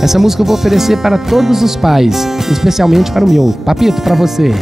Essa música eu vou oferecer para todos os pais, especialmente para o meu. Papito, para você.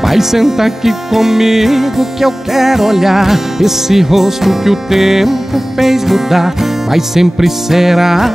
Pai, senta aqui comigo que eu quero olhar esse rosto que o tempo fez mudar. Mas sempre será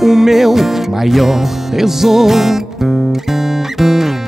o meu maior tesouro.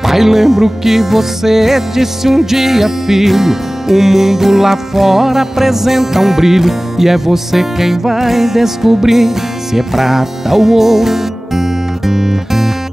Pai, lembro que você disse um dia, filho. O mundo lá fora apresenta um brilho e é você quem vai descobrir se é prata ou ouro.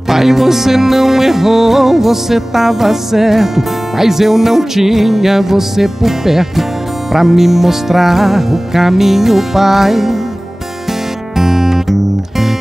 Pai, você não errou, você tava certo, mas eu não tinha você por perto pra me mostrar o caminho, pai.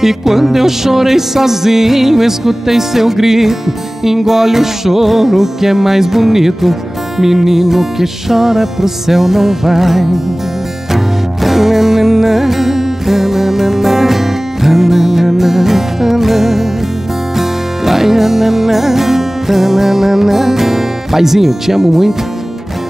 E quando eu chorei sozinho, escutei seu grito, engole o choro que é mais bonito. Menino que chora pro céu não vai. Paizinho, te amo muito.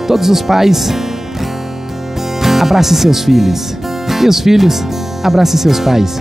Todos os pais, abrace seus filhos. E os filhos, abrace seus pais.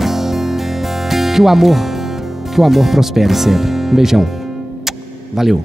Que o amor, que o amor prospere sempre. Um beijão. Valeu.